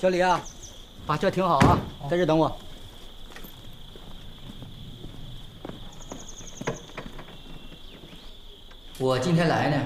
小李啊，把车停好啊，在这等我。我今天来呢，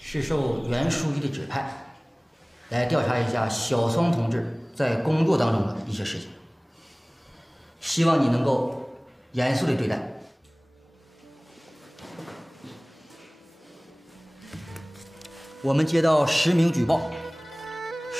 是受袁书记的指派，来调查一下小双同志在工作当中的一些事情。希望你能够严肃的对待。我们接到实名举报，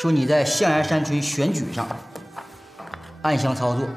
说你在象牙山村选举上暗箱操作、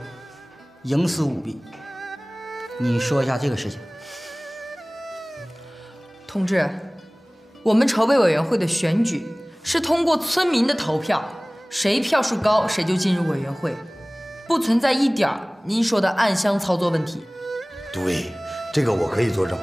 营私舞弊，你说一下这个事情。同志，我们筹备委员会的选举是通过村民的投票，谁票数高谁就进入委员会，不存在一点儿您说的暗箱操作问题。对，这个我可以作证。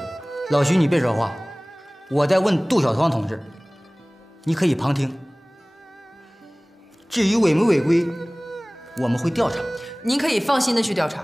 老徐，你别说话，我在问杜小双同志，你可以旁听。至于违没违规，我们会调查，您可以放心的去调查。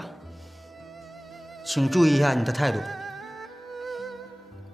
请注意一下你的态度。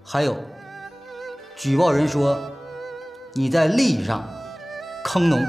还有，举报人说你在利益上坑农、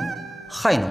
害农，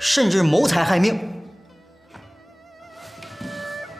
甚至谋财害命。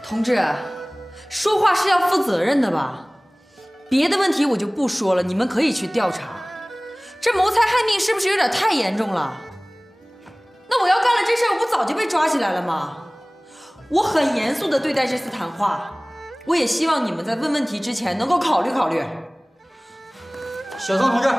同志，说话是要负责任的吧？别的问题我就不说了，你们可以去调查。这谋财害命是不是有点太严重了？那我要干了这事儿，我不早就被抓起来了吗？我很严肃的对待这次谈话，我也希望你们在问问题之前能够考虑考虑。小宋同志，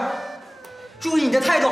注意你的态度。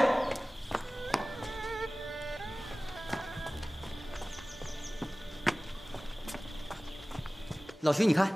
老徐，你看，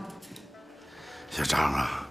小张啊，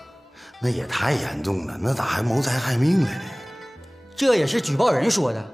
那也太严重了，那咋还谋财害命了呢？这也是举报人说的，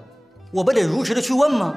我不得如实的去问吗？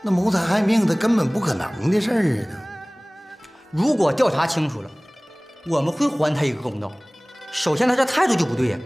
那谋财害命，他根本不可能的事儿啊！如果调查清楚了，我们会还他一个公道。首先，他这态度就不对呀。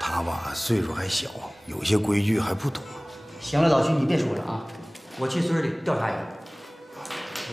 他吧，岁数还小，有些规矩还不懂。行了，老徐，你别说了啊，我去村里调查一下。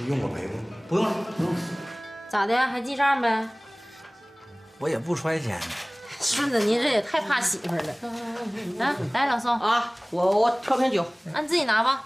用我陪吗？不用了，不用了。咋的？还记账呗？我也不揣钱。顺子，您这也太怕媳妇儿了。来来，老宋啊，我我挑瓶酒，那你自己拿吧。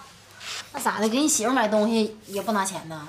那咋的？给你媳妇买东西也不拿钱呢？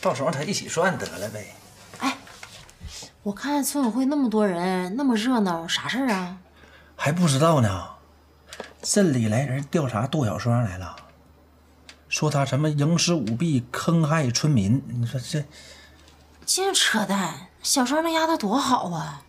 到时候他一起算得了呗。哎，我看村委会那么多人，那么热闹，啥事儿啊？还不知道呢。镇里来人调查杜小双来了，说他什么营私舞弊、坑害村民你说这净扯淡！小双那丫头多好啊，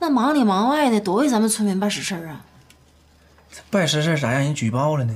那忙里忙外的，多为咱们村民办实事儿啊。办实事咋让人举报了呢？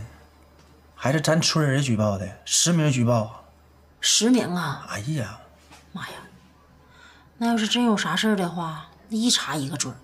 还是咱村人举报的，实名举报。实名啊！哎呀，妈呀！那要是真有啥事儿的话，那一查一个准儿。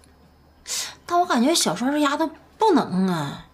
但我感觉小双这丫头不能啊。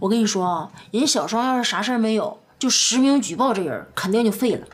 我跟你说啊，人小双要是啥事儿没有，就实名举报这人，肯定就废了。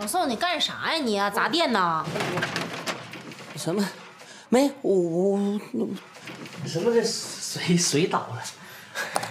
老宋，你干啥呀你啊？砸店呐？什么？没，我我什么这水水倒了？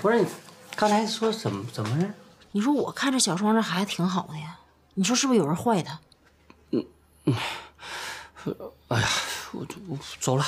不是，你刚才说怎么怎么回事？你说我看着小双这孩子挺好的呀，你说是不是有人坏他？嗯嗯，哎呀，我我走了。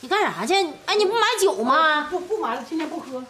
你干啥去？哎，你不买酒吗？不不买了，今天不喝了。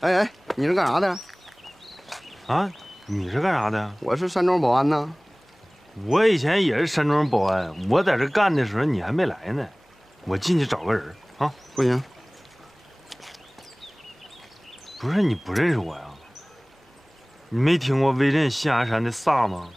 哎哎，你是干啥的？啊，你是干啥的？我是山庄保安呢。我以前也是山庄保安，我在这干的时候你还没来呢。我进去找个人啊。不行，不是你不认识我呀？你没听过威震象牙山的萨吗？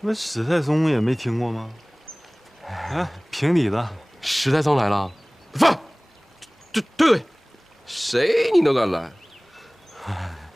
那史泰松也没听过吗？哎，平底子，史泰松来了，放，对对对，谁你都敢来？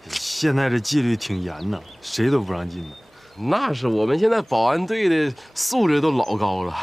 现在这纪律挺严呐，谁都不让进呢。那是我们现在保安队的素质都老高了，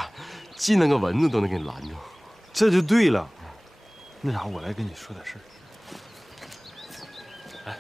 进那个蚊子都能给你拦住。这就对了。那啥，我来跟你说点事儿。哎，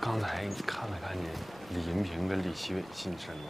刚才你看没看见李银平跟李奇伟进山了？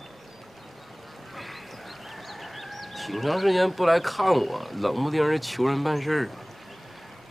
挺长时间不来看我，冷不丁的求人办事儿，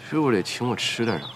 是不是得请我吃点啥？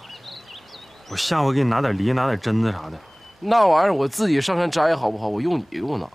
我下回给你拿点梨，拿点榛子啥的。那玩意儿我自己上山摘好不好？我用你给我拿呀？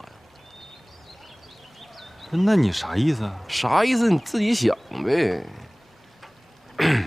那你啥意思啊？啥意思？你自己想呗。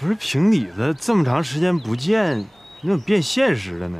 不是平底子这么长时间不见，你怎么变现实了呢？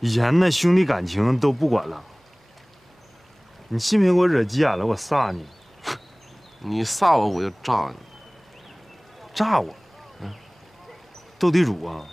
以前那兄弟感情都不管了，你信不信我惹急眼了我撒你？你撒我我就炸你，炸我？嗯，斗地主啊，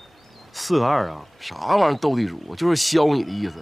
四个二啊？啥玩意儿斗地主？就是削你的意思。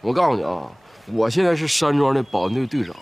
我告诉你啊，我现在是山庄的保安队队长，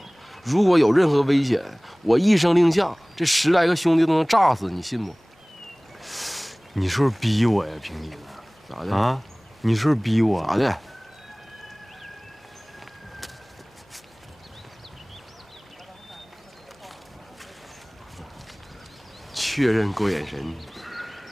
如果有任何危险，我一声令下，这十来个兄弟都能炸死，你信不？你是不是逼我呀，平底子？咋的啊？你是不是逼我？咋的？确认过眼神，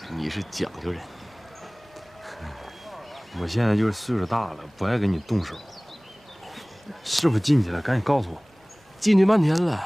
你是讲究人。我现在就是岁数大了，不爱跟你动手。是不是进去了？赶紧告诉我。进去半天了。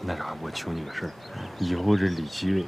那啥，我求你个事儿，以后这李奇伟，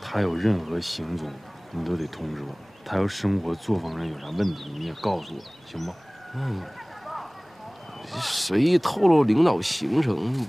他有任何行踪，你都得通知我。他要生活作风上有啥问题，你也告诉我，行不？嗯。随意透露领导行程，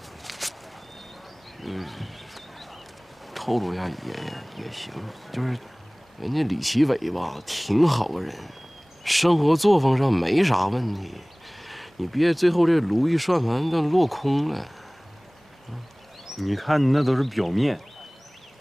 嗯，透露一下也也行，就是。人家李奇伟吧，挺好个人，生活作风上没啥问题。你别最后这如意算盘都落空了。你看那都是表面，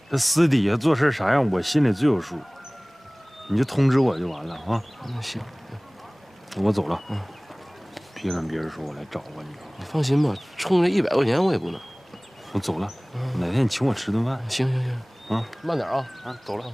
他私底下做事啥样，我心里最有数。你就通知我就完了啊。那行，我走了。嗯，别跟别人说我来找过你。你放心吧，冲这一百块钱我也不能。我走了。哪天你请我吃顿饭？行行行。啊，慢点啊。啊，走了。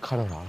看着啥了？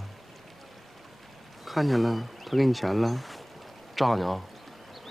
看见了，他给你钱了，炸你啊！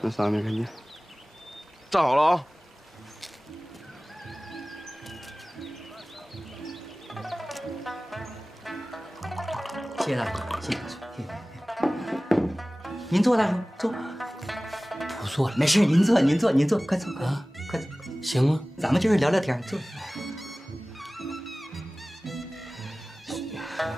那啥没看见？站好了啊！谢谢大叔，谢谢大叔，谢谢。您坐，大叔坐。不坐了，没事，您坐，您坐，您坐，快坐，啊，快坐。行啊，咱们就是聊聊天，坐。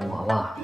我吧，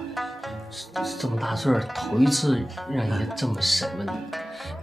这么大岁数，头一次让人家这么审问，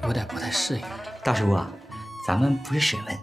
有点不太适应。大叔啊，咱们不是审问，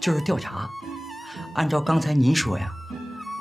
就是调查。按照刚才您说呀，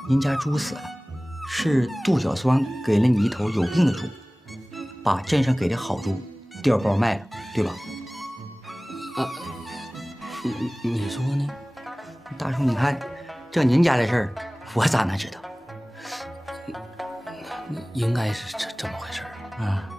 您家猪死了，是杜小双给了你一头有病的猪，把镇上给的好猪调包卖了，对吧？啊，你你说呢？大叔，你看，这您家的事儿，我咋能知道？应该是这这么回事啊。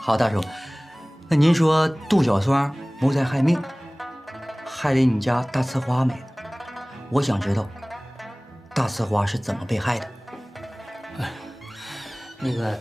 好，大叔，那您说杜小双谋财害命，害得你家大呲花没了？我想知道大呲花是怎么被害的。哎，那个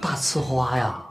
大呲花呀，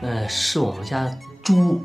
呃，是我们家猪，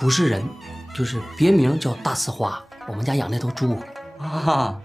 不是人，就是别名叫大呲花。我们家养那头猪啊。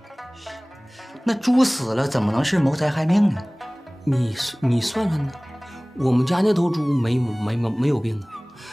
那猪死了，怎么能是谋财害命呢？你你算算呢？我们家那头猪没没没没有病啊，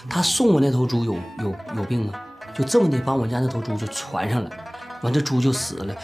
他送我那头猪有有有病啊，就这么的把我们家那头猪就传上了，完这猪就死了，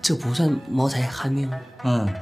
这不算谋财害命吗？嗯，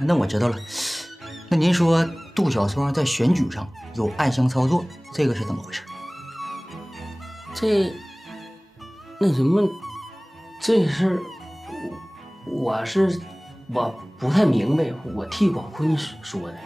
那我知道了。那您说杜小双在选举上有暗箱操作，这个是怎么回事？这那什么，这事儿我我是我不太明白，我替广坤说的。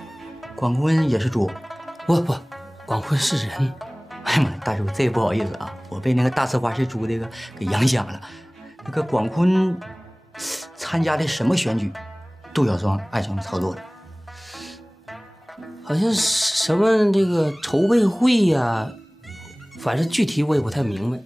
广坤也是猪？不不，广坤是人。哎呀妈，大叔，这不好意思啊，我被那个大呲花是猪这个给影响了。那个广坤参加的什么选举？杜小双暗箱操作的？好像什么这个筹备会呀，反正具体我也不太明白。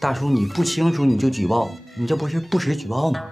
大叔，你不清楚你就举报，你这不是不实举报吗？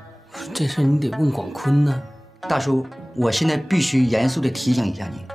这事你得问广坤呢。大叔，我现在必须严肃地提醒一下你，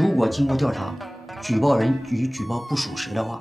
如果经过调查，举报人与举报不属实的话，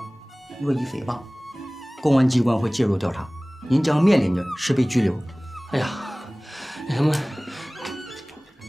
恶意诽谤，公安机关会介入调查，您将面临着是被拘留。哎呀，那什么，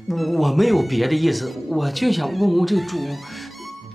我没有别的意思，我就想问问这猪，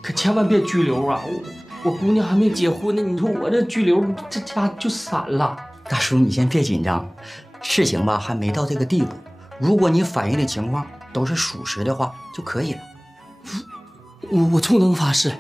可千万别拘留啊！我我姑娘还没结婚呢，你说我这拘留，这家就散了。大叔，你先别紧张，事情吧还没到这个地步。如果你反映的情况都是属实的话，就可以了。我我充能发誓。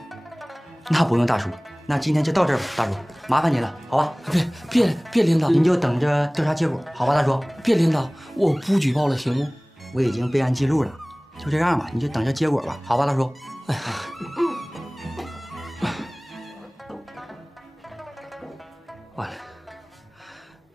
那不用，大叔。那今天就到这儿吧，大叔，麻烦您了，好吧？别别别，领导，您就等着调查结果，好吧，大叔？别，领导，我不举报了，行不？我已经备案记录了，就这样吧，你就等着结果吧，好吧，大叔？哎，完了，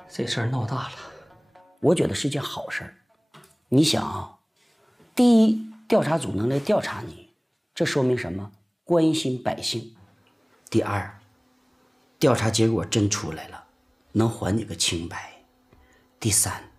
这事儿闹大了。我觉得是件好事。你想啊，第一，调查组能来调查你，这说明什么？关心百姓。第二，调查结果真出来了，能还你个清白。第三，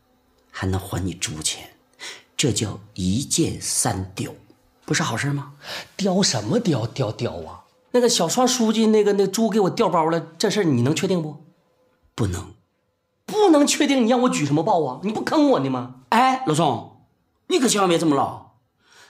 还能还你猪钱，这叫一箭三雕，不是好事吗？雕什么雕？雕雕啊！那个小双书记，那个那猪给我调包了，这事儿你能确定不？不能，不能确定。你让我举什么报啊？你不坑我呢吗？哎，老宋，你可千万别这么唠，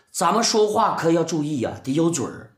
咱们说话可要注意呀，得有准儿。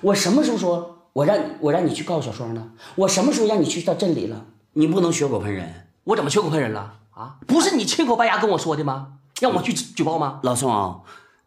我什么时候说我让我让你去告小双了？我什么时候让你去到镇里了？你不能血口喷人。我怎么血口喷人了？啊，不是你亲口白牙跟我说的吗？让我去举报吗？老宋啊，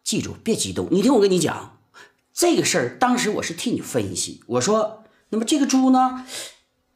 记住别激动，你听我跟你讲，这个事儿当时我是替你分析，我说，那么这个猪呢，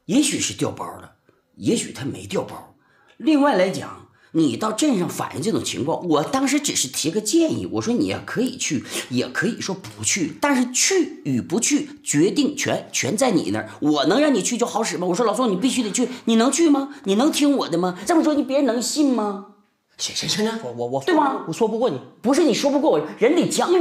也许是掉包了，也许它没掉包。另外来讲，你到镇上反映这种情况，我当时只是提个建议，我说你可以去，也可以说不去，但是去与不去，决定权全在你那儿。我能让你去就好使吗？我说老宋，你必须得去，你能去吗？你能听我的吗？这么说你别人能信吗？行行行行，我我我对吗？我说不过你，不是你说不过我，人得讲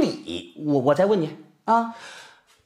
理。我我再问你啊，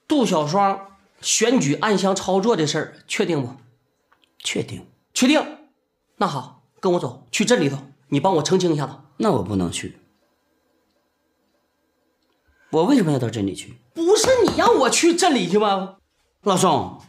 杜小双选举暗箱操作的事儿确定不？确定，确定。那好，跟我走，去镇里头，你帮我澄清一下子。那我不能去。我为什么要到镇里去？不是你让我去镇里去吗？老宋，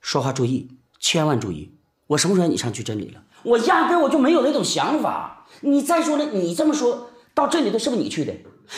说话注意，千万注意。我什么时候让你上去镇里了？我压根我就没有那种想法。你再说了，你这么说到这里头是不是你去的？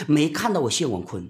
没看到我谢广坤。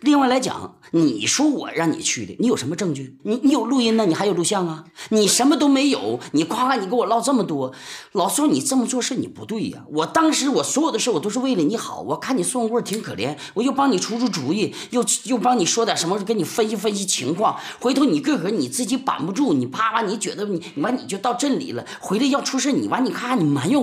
另外来讲，你说我让你去的，你有什么证据？你你有录音呢？你还有录像啊？你什么都没有，你夸夸你跟我唠这么多，老宋你这么做事你不对呀！我当时我所有的事我都是为了你好，我看你宋贵挺可怜，我又帮你出出主意，又又帮你说点什么，给你分析分析情况。回头你个个你自己板不住，你啪啪你觉得你完你就到镇里了，回来要出事你完你看看你埋怨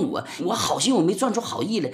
我，我好心我没赚出好意来。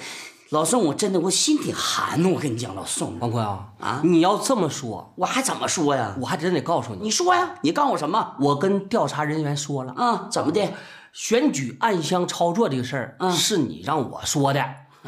老宋，我真的我心挺寒呢。我跟你讲，老宋，王坤啊啊，你要这么说，我还怎么说呀？我还真得告诉你，你说呀，你告诉我什么？我跟调查人员说了啊，怎么的？选举暗箱操作这个事儿，嗯是你让我说的，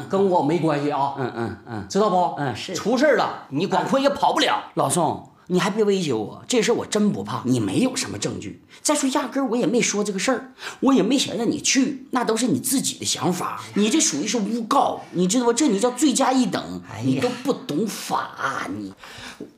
跟我没关系啊。嗯嗯嗯，知道不？嗯，是出事了，你广坤也跑不了。老宋，你还别威胁我，这事儿我真不怕。你没有什么证据，再说压根儿我也没说这个事儿，我也没想让你去，那都是你自己的想法。你这属于是诬告，你知道不？这你叫罪加一等，你都不懂法，你。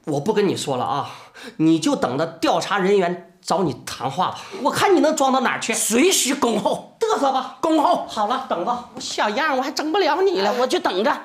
我不跟你说了啊，你就等着调查人员找你谈话吧。我看你能装到哪儿去？随时恭候，嘚瑟吧，恭候。好了，等着。我小样，我还整不了你了，我就等着。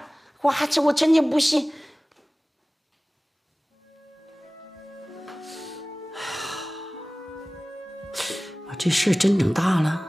我还这我真就不信。这事真整大了。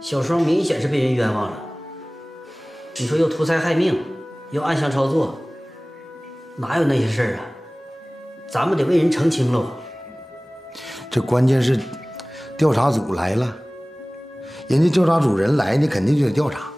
小双明显是被人冤枉了。你说又图财害命，又暗箱操作，哪有那些事儿啊？咱们得为人澄清喽。这关键是调查组来了，人家调查组人来，你肯定就得调查。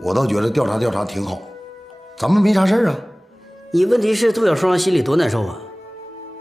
我倒觉得调查调查挺好，咱们没啥事儿啊。你问题是杜小双心里多难受啊！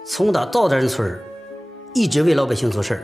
从打到咱村儿，一直为老百姓做事儿，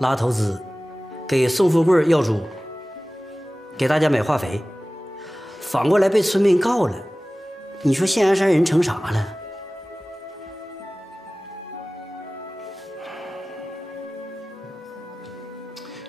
拉投资，给宋富贵要猪，给大家买化肥，反过来被村民告了。你说县阳山人成啥了？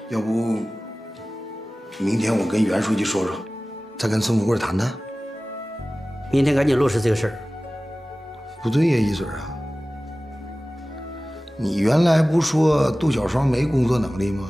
要不，明天我跟袁书记说说，再跟宋富贵谈谈。明天赶紧落实这个事儿。不对呀，一水啊，你原来不说杜小双没工作能力吗？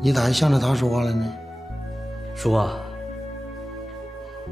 你咋还向着他说话了呢？叔啊，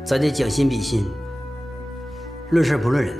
咱得将心比心，论事不论人。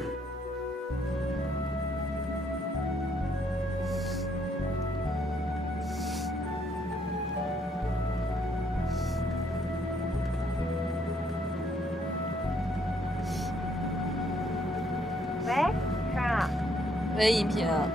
喂，珊啊，喂，银萍，我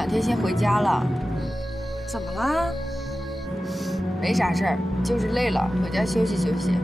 两天先回家了，怎么了？没啥事儿，就是累了，回家休息休息。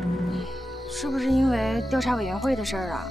是不是因为调查委员会的事儿啊？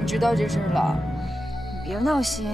你知道这事儿了？你别闹心，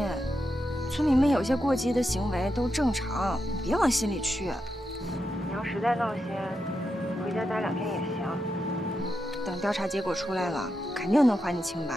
村民们有些过激的行为都正常，你别往心里去。你要实在闹心，回家待两天也行。等调查结果出来了，肯定能还你清白。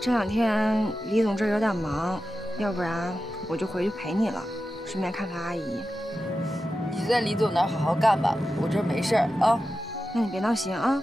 这两天李总这有点忙，要不然我就回去陪你了，顺便看看阿姨。你在李总那儿好好干吧，我这没事儿啊。那你别闹心啊。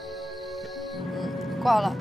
嗯，挂了。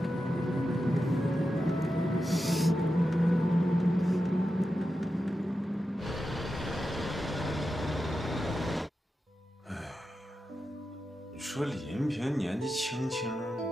你说李银平年纪轻轻的，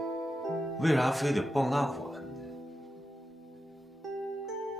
为啥非得傍大款呢？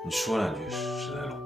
你说两句实在搂，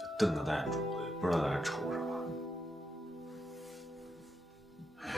这瞪个大眼珠子，也不知道在这瞅啥。唉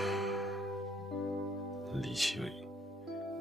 李奇伟，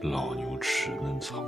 老牛吃嫩草，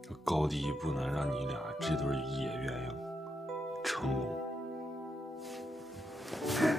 这高低不能让你俩这对野鸳鸯成功。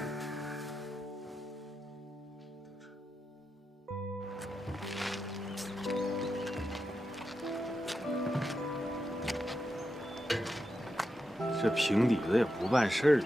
平底子也不办事儿，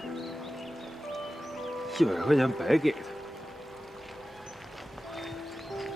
一百块钱白给他。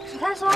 史探松，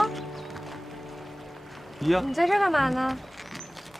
呀，你在这干嘛呢？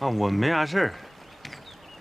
啊，我没啥事儿。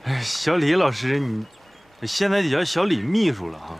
哎，小李老师，你现在得叫小李秘书了哈。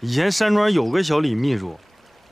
以前山庄有个小李秘书，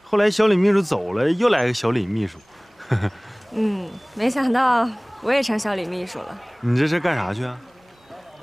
后来小李秘书走了，又来个小李秘书。嗯，没想到我也成小李秘书了。你这是干啥去啊？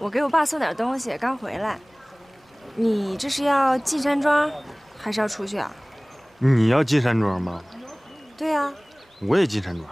我给我爸送点东西，刚回来。你这是要进山庄，还是要出去啊？你要进山庄吗？对呀、我也进山庄，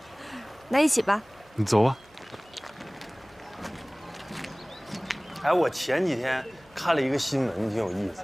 那一起吧。你走吧。哎，我前几天看了一个新闻，挺有意思，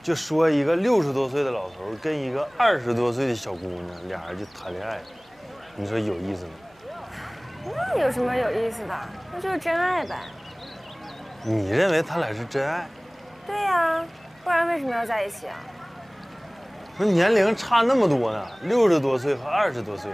就说一个六十多岁的老头跟一个二十多岁的小姑娘，俩人就谈恋爱了，你说有意思吗？那有什么有意思的？那就是真爱呗。你认为他俩是真爱？对呀、不然为什么要在一起啊？那年龄差那么多呢，六十多岁和二十多岁，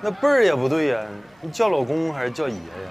那辈儿也不对呀，你叫老公还是叫爷呀？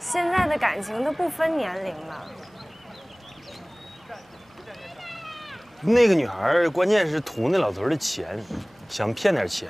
现在的感情都不分年龄了。那个女孩儿关键是图那老头儿的钱，想骗点钱，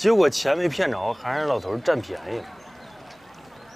结果钱没骗着，还让老头占便宜了。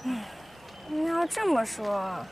嗯你要这么说，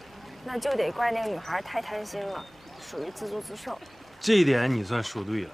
那就得怪那个女孩太贪心了，属于自作自受。这一点你算说对了，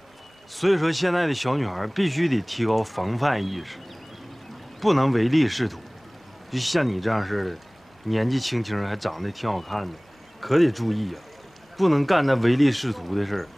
所以说现在的小女孩必须得提高防范意识，不能唯利是图。就像你这样似的，年纪轻轻还长得挺好看的，可得注意呀、不能干那唯利是图的事儿。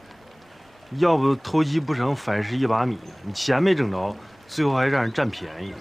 要不偷鸡不成反蚀一把米，你钱没整着，最后还让人占便宜。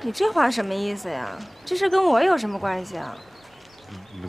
你这话什么意思呀？这事跟我有什么关系啊？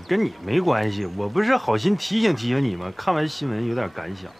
跟你没关系，我不是好心提醒提醒你吗？看完新闻有点感想。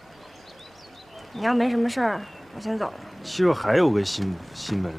你要没什么事儿，我先走了。其实还有个新新闻，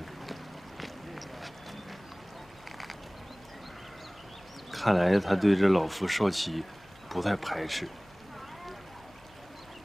看来他对这老夫少妻不太排斥。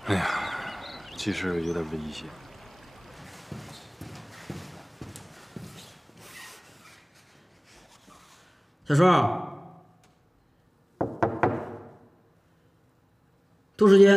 哎呀，这事有点危险。小双，杜书记，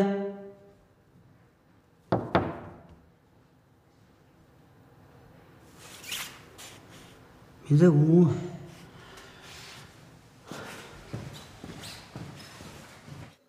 你在屋？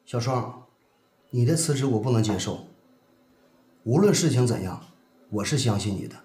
小双，你的辞职我不能接受。无论事情怎样，我是相信你的。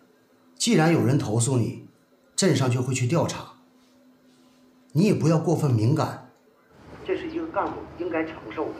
既然有人投诉你，镇上就会去调查。你也不要过分敏感，这是一个干部应该承受的。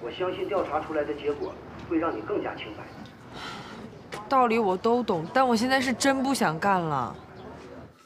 我相信调查出来的结果会让你更加清白。道理我都懂，但我现在是真不想干了。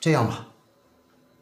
这样吧，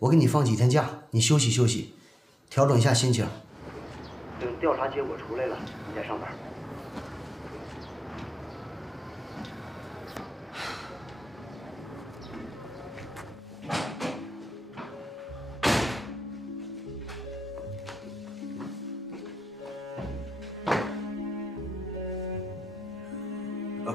我给你放几天假，你休息休息，调整一下心情。等调查结果出来了，你再上班。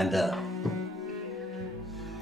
难得。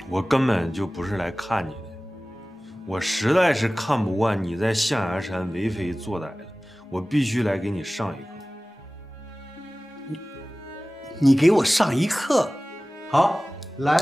我根本就不是来看你的，我实在是看不惯你在象牙山为非作歹了，我必须来给你上一课。你给我上一课，好，来，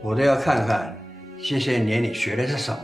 我都要看看这些年你学的是什么。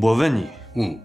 我问你，嗯，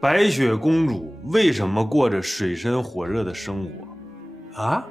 白雪公主为什么过着水深火热的生活？啊？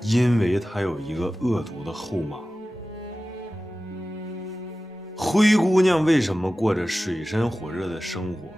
因为她有一个恶毒的后妈。灰姑娘为什么过着水深火热的生活？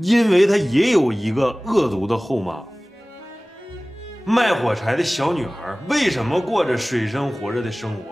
因为她也有一个恶毒的后妈。卖火柴的小女孩为什么过着水深火热的生活？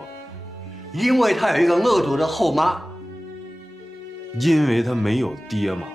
因为她有一个恶毒的后妈。因为她没有爹妈。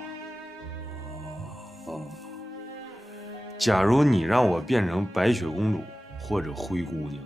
假如你让我变成白雪公主或者灰姑娘，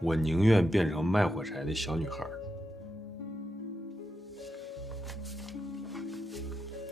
我宁愿变成卖火柴的小女孩。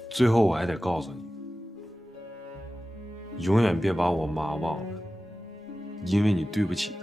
最后，我还得告诉你，永远别把我妈忘了，因为你对不起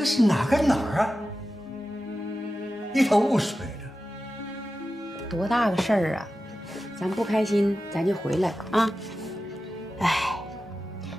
这是哪跟哪儿啊？一头雾水的。多大个事儿啊！咱不开心，咱就回来啊！哎，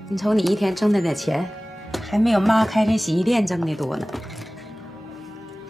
你瞅你一天挣的点钱，还没有妈开这洗衣店挣的多呢。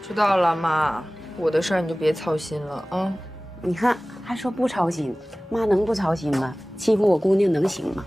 知道了，妈，我的事儿你就别操心了啊。你看，还说不操心，妈能不操心吗？欺负我姑娘能行吗？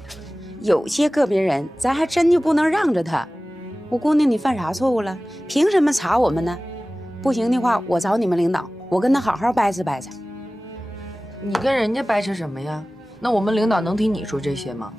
有些个别人，咱还真就不能让着他。我姑娘，你犯啥错误了？凭什么查我们呢？不行的话，我找你们领导，我跟他好好掰扯掰扯。你跟人家掰扯什么呀？那我们领导能听你说这些吗？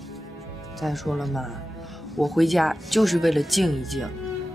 再说了，妈，我回家就是为了静一静，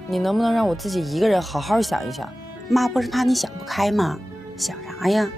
你能不能让我自己一个人好好想一想？妈不是怕你想不开吗？想啥呀？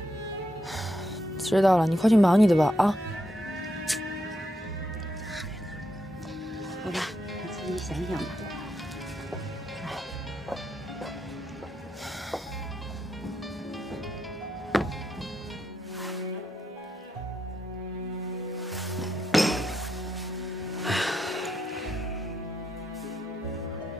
知道了，你快去忙你的吧啊！好吧，你自己想想吧。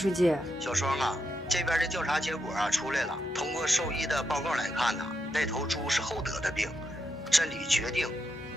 书记，小双啊，这边的调查结果啊出来了，通过兽医的报告来看呢，那头猪是后得的病。镇里决定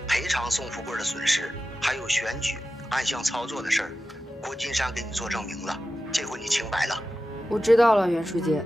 赔偿宋富贵的损失，还有选举暗箱操作的事儿，郭金山给你做证明了，这回你清白了。我知道了，袁书记，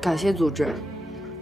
感谢组织。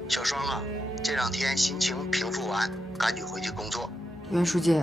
小双啊，这两天心情平复完，赶紧回去工作。袁书记，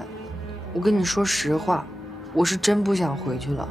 我跟你说实话，我是真不想回去了。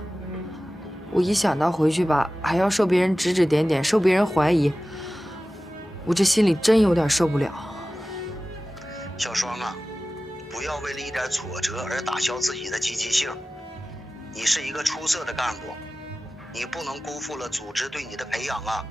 我一想到回去吧，还要受别人指指点点，受别人怀疑，我这心里真有点受不了。小双啊，不要为了一点挫折而打消自己的积极性。你是一个出色的干部，你不能辜负了组织对你的培养啊。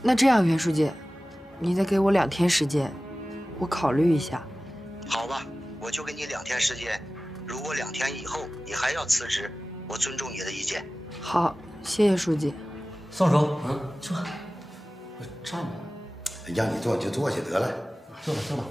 那这样，袁书记，你再给我两天时间，我考虑一下。好吧，我就给你两天时间。如果两天以后你还要辞职，我尊重你的意见。好，谢谢书记。宋叔，嗯，坐。我站着。让你坐就坐下得了。坐吧，坐吧。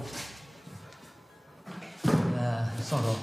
呃，宋叔，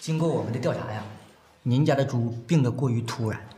经过我们的调查呀，您家的猪病得过于突然，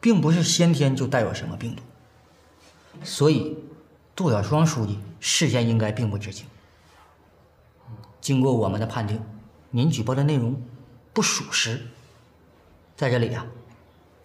并不是先天就带有什么病毒，所以杜小双书记事先应该并不知情。经过我们的判定，您举报的内容不属实。在这里啊，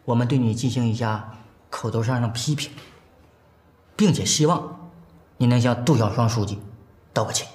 我们对你进行一下口头上的批评，并且希望你能向杜小双书记道个歉。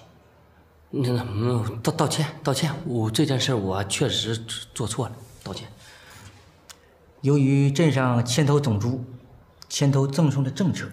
那个，嗯，道道歉，道歉，我这件事我确实做错了，道歉。由于镇上牵头种猪、牵头赠送的政策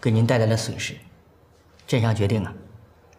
给您带来了损失，镇上决定啊，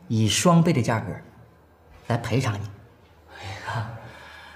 以双倍的价格来赔偿你。哎呀，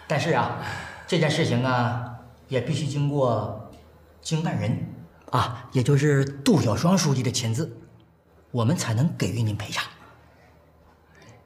但是啊，这件事情啊，也必须经过经办人啊，也就是杜小双书记的签字，我们才能给予您赔偿。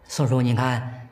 宋叔，您看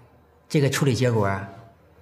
这个处理结果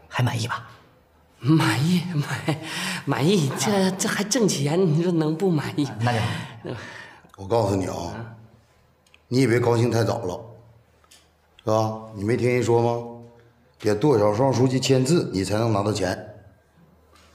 还满意吧？满意，满满意，这这还挣钱，你说能不满意？那就好。我告诉你啊，你以为高兴太早了，是吧？你没听人说吗？给杜小双书记签字，你才能拿到钱。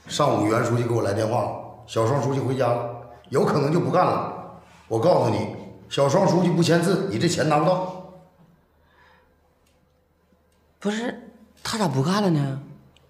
上午袁书记给我来电话了，小双书记回家了，有可能就不干了。我告诉你，小双书记不签字，你这钱拿不到。不是，他咋不干了呢？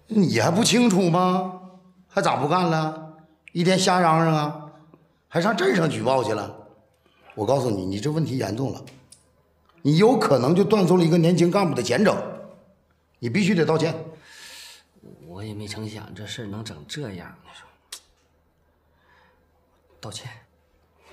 你还不清楚吗？还咋不干了？一天瞎嚷嚷啊，还上镇上举报去了。我告诉你，你这问题严重了，你有可能就断送了一个年轻干部的前程，你必须得道歉。我也没成想这事儿能整这样，你说？道歉，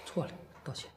错了，道歉。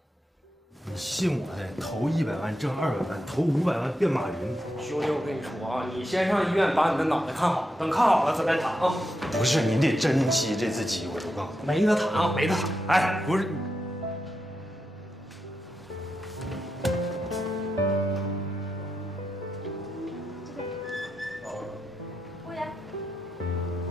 你信我的，投一百万挣二百万，投五百万变马云。兄弟，我跟你说啊，你先上医院把你的脑袋看好，等看好了咱再谈啊。不是，你得珍惜这次机会，我告诉你。没得谈啊，没得谈。哎，不是。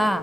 你来啦？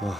啊，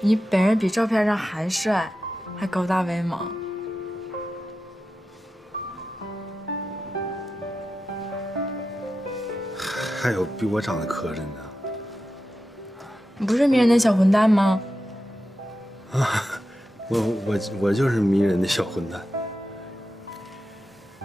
你本人比照片上还帅，还高大威猛。还有比我长得磕碜的。你不是迷人的小混蛋吗？啊，我我我就是迷人的小混蛋。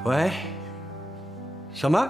喂，什么？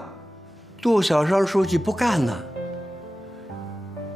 杜小双书记不干了？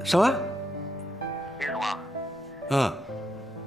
什么？林总啊，嗯，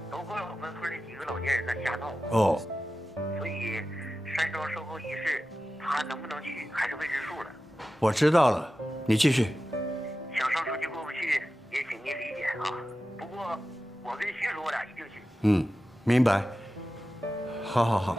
都怪我们村里几个老年人在瞎闹，哦，所以山庄收购仪式他能不能去还是未知数呢。我知道了，你继续。小双书记过不去，也请您理解啊。不过我跟徐叔我俩一定去。嗯，明白。好好好，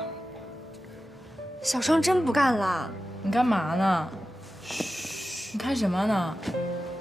小双真不干了，你干嘛呢？嘘，你看什么呢？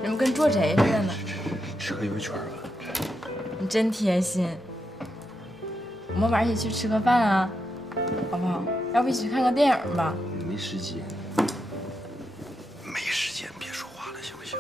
怎么跟捉贼似的呢。吃个鱿鱼圈吧。你真贴心。我们晚上一起去吃个饭啊，好不好？要不一起去看个电影吧？没时间。没时间，别说话了，行不行？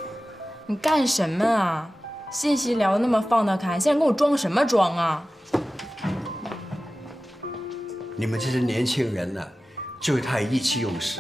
你干什么啊？信息聊那么放得开，现在跟我装什么装啊？你们这些年轻人呢，就太意气用事。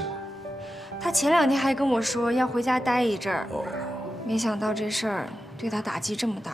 他前两天还跟我说要回家待一阵儿，没想到这事儿对他打击这么大。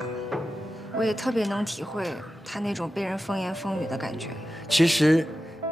我也特别能体会他那种被人风言风语的感觉。其实，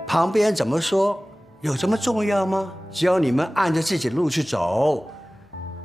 旁边怎么说有这么重要吗？只要你们按着自己的路去走，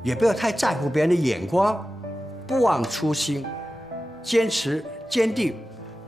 也不要太在乎别人的眼光，不忘初心，坚持坚定，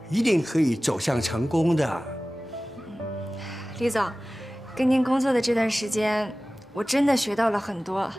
一定可以走向成功的。李总，跟您工作的这段时间，我真的学到了很多，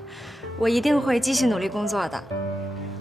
我一定会继续努力工作的。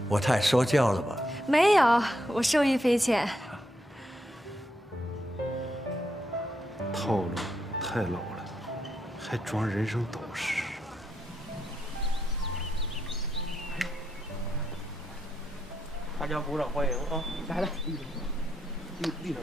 我太说教了吧？没有，我受益匪浅。套路太老了，还装人生导师。大家鼓掌欢迎啊！来来，立立正。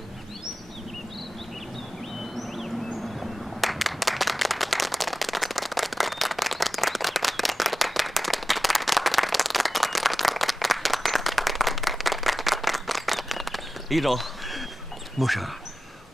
李总，木生，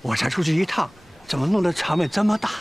我才出去一趟，怎么弄得场面这么大？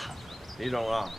李总啊，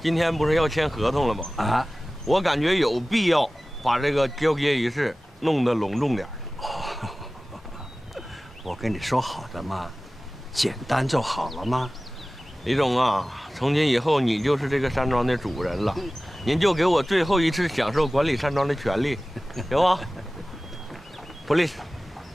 今天不是要签合同了吗？啊，我感觉有必要把这个交接仪式弄得隆重点。我跟你说好的嘛，简单就好了吗？李总啊，从今以后你就是这个山庄的主人了，您就给我最后一次享受管理山庄的权利，行吗？Please。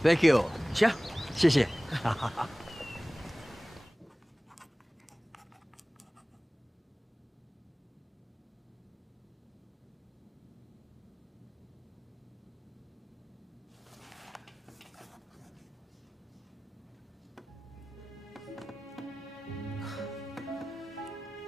Thank you，行，谢谢。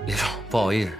李总，不好意思，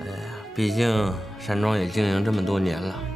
哎呀，毕竟山庄也经营这么多年了。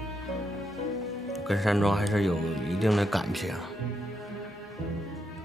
跟山庄还是有一定的感情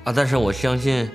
啊，但是我相信，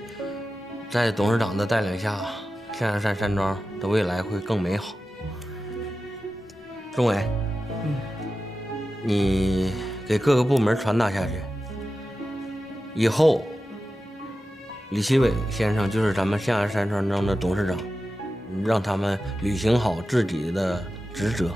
在董事长的带领下，象牙山山庄的未来会更美好。钟伟，嗯，你给各个部门传达下去，以后李奇伟先生就是咱们象牙山山庄的董事长，让他们履行好自己的职责，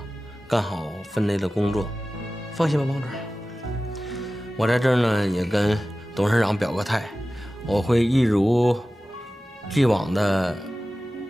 干好分内的工作。放心吧，王主任。我在这儿呢，也跟董事长表个态，我会一如既往的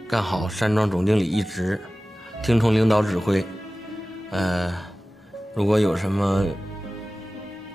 干好山庄总经理一职，听从领导指挥。呃，如果有什么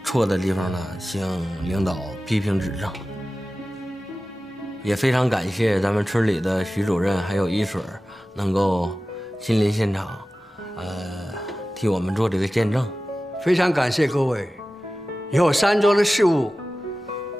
错的地方呢，请领导批评指正。也非常感谢咱们村里的徐主任还有一水能够亲临现场，呃，替我们做这个见证。非常感谢各位，以后山庄的事务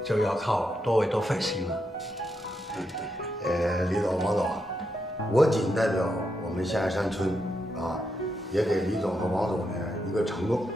就要靠多位多费心了。呃，李总、王总，我仅代表我们象牙山村啊，也给李总和王总呢一个承诺：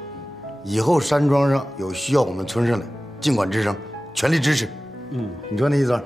以后山庄上有需要我们村上的，尽管吱声，全力支持。嗯，你说那意思？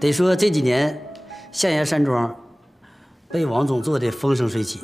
得说这几年象牙山庄被王总做的风生水起，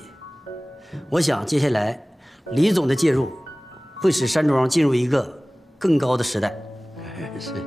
我想接下来。李总的介入，会使山庄进入一个更高的时代。是是是，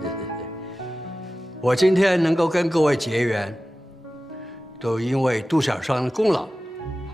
我今天能够跟各位结缘，都因为杜小双的功劳，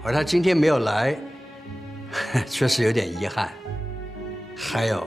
而他今天没有来，确实有点遗憾。还有，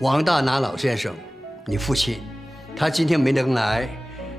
王大拿老先生，你父亲，他今天没能来，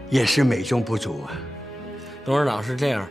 也是美中不足啊。董事长是这样。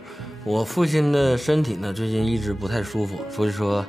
我父亲的身体呢，最近一直不太舒服，所以说，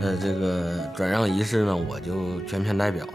呃，这个转让仪式呢，我就全权代表了。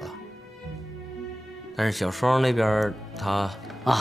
但是小双那边他啊，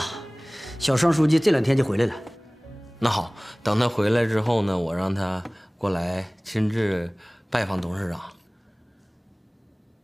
小双书记这两天就回来了。那好，等他回来之后呢，我让他过来亲自拜访董事长。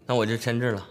那我就签字了。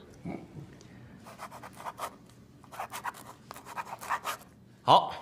好。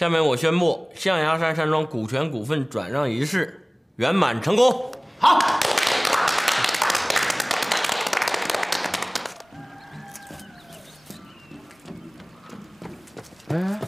下面我宣布，象牙山山庄股权股份转让仪式圆满成功。好。哎，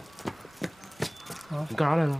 你干啥来了？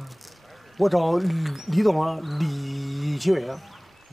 我找李李总啊，李奇伟啊。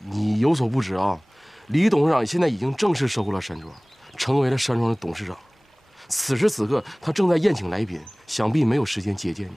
你有所不知啊，李董事长现在已经正式收购了山庄，成为了山庄的董事长。此时此刻他正在宴请来宾，想必没有时间接见你。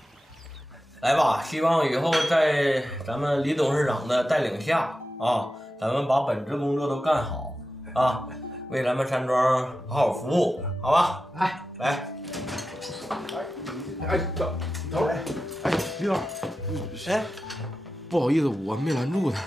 来吧，希望以后在咱们李董事长的带领下啊，咱们把本职工作都干好啊，为咱们山庄好好服务，好吧？来来，哎，头头，哎，李总，哎，不好意思，我没拦住他。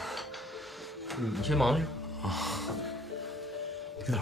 你先忙去啊。李总，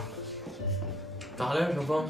咋的，小峰？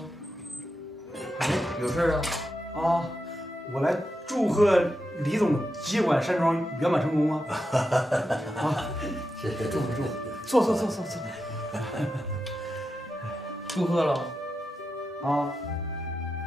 有事啊？啊，我来祝贺李总接管山庄圆满成功啊！啊，是祝福祝福，坐坐坐坐坐。祝贺了啊！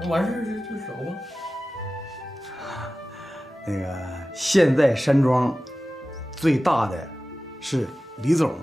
那完事儿就就走吧。那个现在山庄最大的是李总，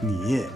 你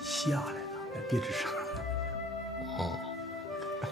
下来了，别吱声。哦，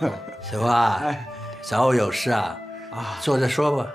小峰啊，找我有事啊？啊，坐着说吧。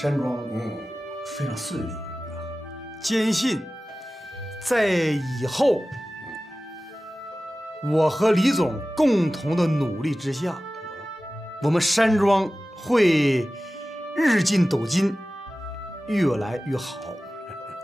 山庄，嗯，非常顺利。坚信在以后，我和李总共同的努力之下，我们山庄会日进斗金，越来越好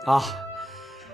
啊！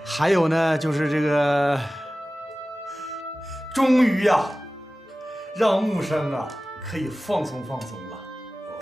还有呢，就是这个，终于呀、让木生啊可以放松放松了，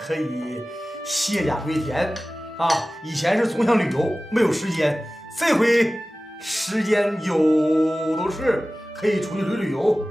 可以卸甲归田啊！以前是总想旅游，没有时间，这回时间有都是，可以出去旅旅游，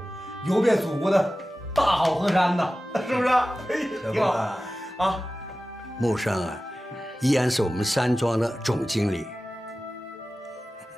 游遍祖国的大好河山呐，是不是？哎，挺好啊！木生啊，依然是我们山庄的总经理。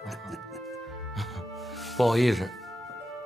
不好意思，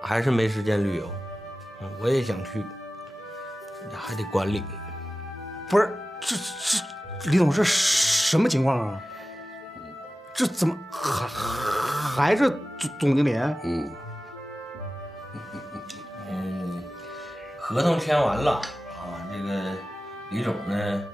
还是没时间旅游。嗯我也想去，还得管理。不是，这这李总这什么情况啊？这怎么还还是总总经理？嗯，嗯，合同签完了啊，这个李总呢，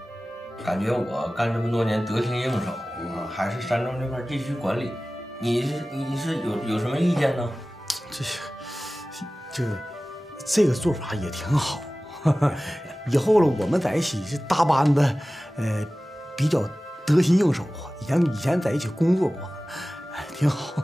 感觉我干这么多年得心应手啊，还是山庄这块继续管理。你是你是有有什么意见呢？这这这个做法也挺好。以后了，我们在一起这搭班子，呃，比较得心应手啊。以前以前在一起工作过，哎挺好。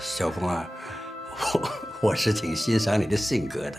小峰啊，我我是挺欣赏你的性格的。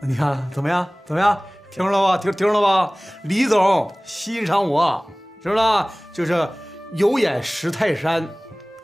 你看怎么样？怎么样？听着了吧？听听着了吧？李总欣赏我，知道吧？就是有眼识泰山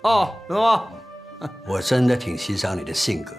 啊，知道吧？我真的挺欣赏你的性格，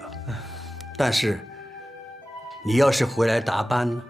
但是你要是回来答班呢，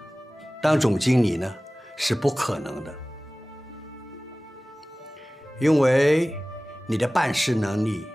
当总经理呢是不可能的，因为你的办事能力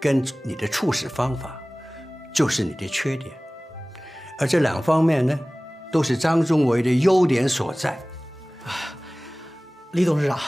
跟你的处事方法就是你的缺点，而这两方面呢都是张忠维的优点所在。啊李董事长，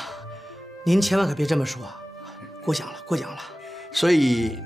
您千万可别这么说，过奖了，过奖了。所以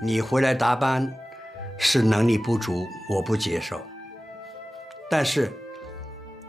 你回来答班是能力不足，我不接受。但是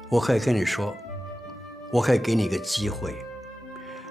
我可以跟你说，我可以给你一个机会，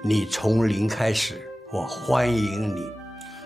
你从零开始，我欢迎你。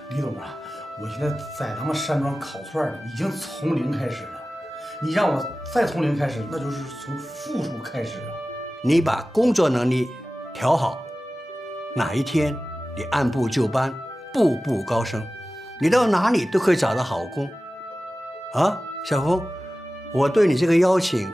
李总啊，我现在在咱们山庄烤串儿已经从零开始了，你让我再从零开始，那就是从负数开始啊。你把工作能力调好，哪一天你按部就班，步步高升，你到哪里都可以找到好工。啊，小峰，我对你这个邀请，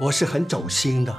我是很走心的，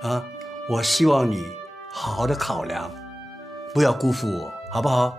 啊，我希望你好好的考量，不要辜负我，好不好？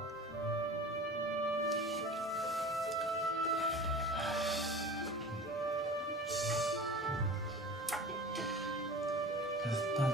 但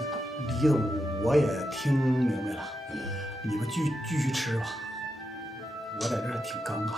李总我也听明白了，你们继继续吃吧，我在这儿挺尴尬，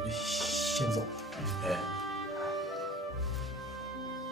我就先走。哎，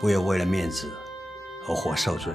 不要为了面子而活受罪，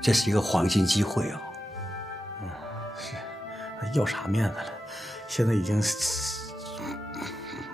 这是一个黄金机会哦。要啥面子了？现在已经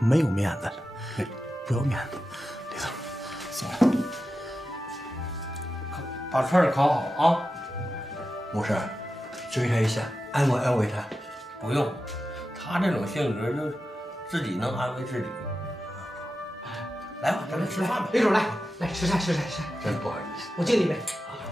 没有面子了，不要面子。李总，走了。把串儿烤好啊！没事，追他一下，安慰安慰他。不用，他这种性格就自己能安慰自己。来吧，咱们吃饭吧。李总，来来吃菜吃菜吃菜。真不好意思，我敬你一杯。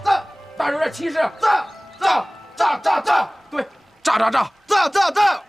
炸，大有点气势。炸炸炸炸炸，对，炸炸炸炸炸炸。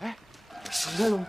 哎，实在吗？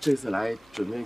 这次来准备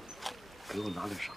给我拿点啥？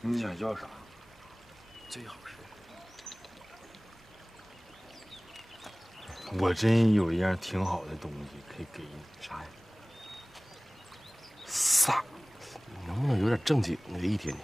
你想要啥？最好是。我真有一样挺好的东西可以给你，啥呀？撒，你能不能有点正经的一天天？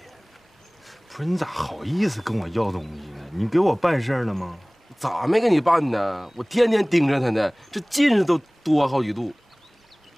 不是你咋好意思跟我要东西呢？你给我办事了吗？咋没给你办呢？我天天盯着他呢，这近视都多好几度。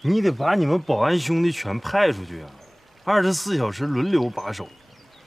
你得把你们保安兄弟全派出去啊，二十四小时轮流把守，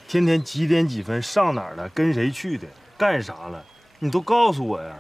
天天几点几分上哪儿了，跟谁去的，干啥了，你都告诉我呀。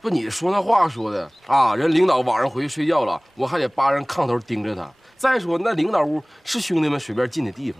不，你说那话说的啊，人领导晚上回去睡觉了，我还得扒人炕头盯着他。再说那领导屋是兄弟们随便进的地方，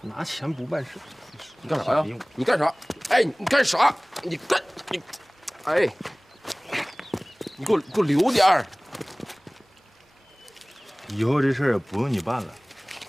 拿钱不办事。你干啥呀？你干啥？哎，你干啥？你干你，哎，你给我给我留点儿。以后这事儿也不用你办了，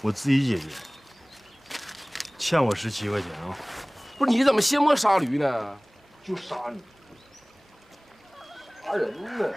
我自己解决。欠我十七块钱啊！不是你怎么卸磨杀驴呢？就杀你！杀人呢！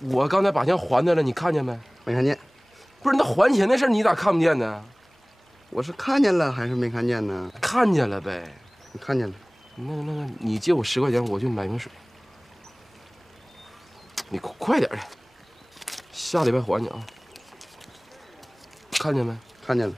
我刚才把钱还他了，你看见没？没看见。不是那还钱的事你咋看不见呢？我是看见了还是没看见呢？看见了呗。你看见了。那个那个，你借我十块钱，我去买瓶水。你快快点的，下礼拜还你啊。看见没？看见了。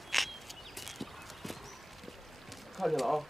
看见了啊。